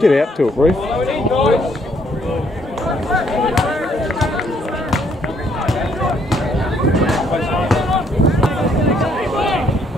Get out to it, Reef.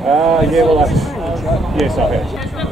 Uh, yeah, well, that's, yes, I have.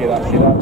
Get up, get up.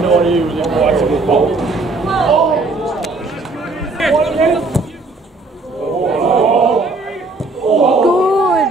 No idea he was in white with ball. Good.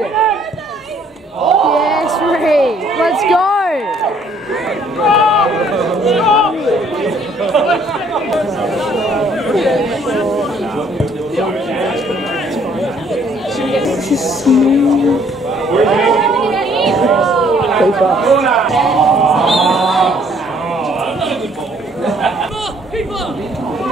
Yes, Ray. Let's go.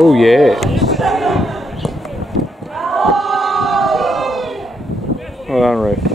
Oh, yeah. Well done, Reef.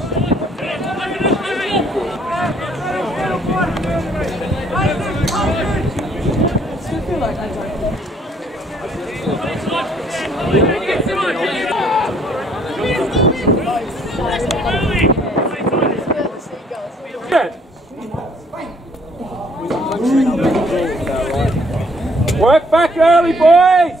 Work back early, boys!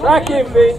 Track him, Vince.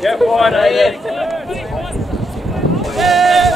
Get wide, Aiden. Eh?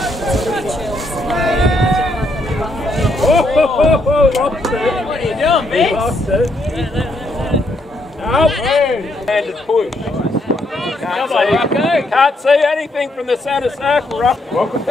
Oh, ho, ho, ho, lost it. What are you doing, Vince? Lost it. Nope. Handed push. Can't see, Rocco. can't see anything from the centre circle, Rock. Welcome.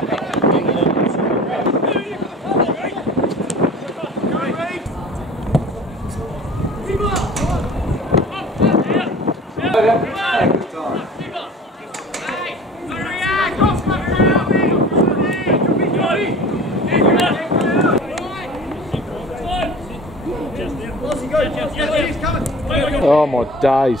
Oh, my days.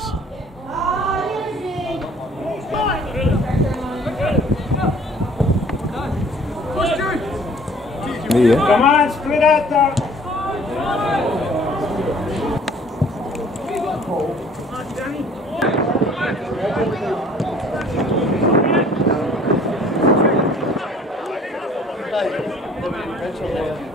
Yeah. Come on, split out the.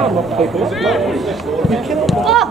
You can't lock people. You cannot lock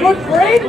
Good green!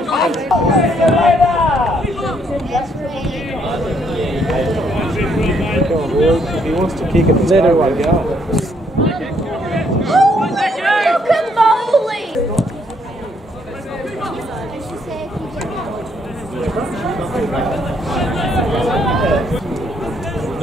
If he wants to kick it, let her go.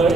Oh,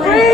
gee,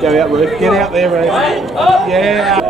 Go out, Reef. Get out there, Reef. Yeah.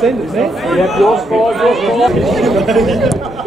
Send it, man. Yep, yours five, yours five.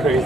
Crazy.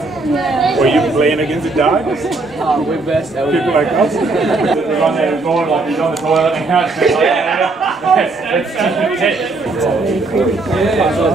Were you playing against the dogs? Uh, we're best. Uh, People like us? On there like he's on the toilet and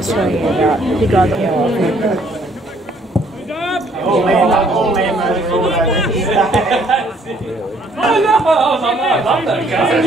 such a. He got I know, I love that guy.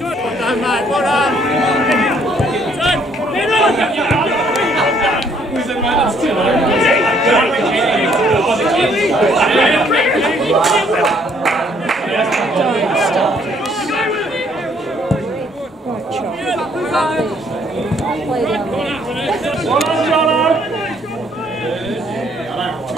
Well done, mate. Well done. Was it, mate? That's too low.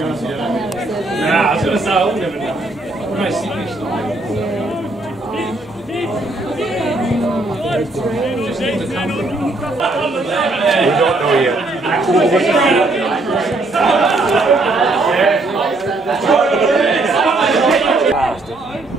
I was gonna say I would know. Nice English though.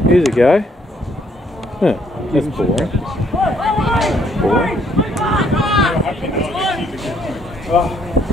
Here's a go. Huh, that's boring.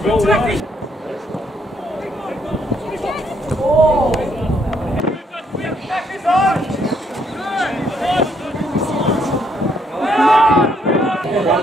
Boring.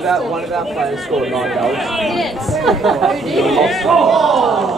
Our, one of our players scored nine goals. Yes.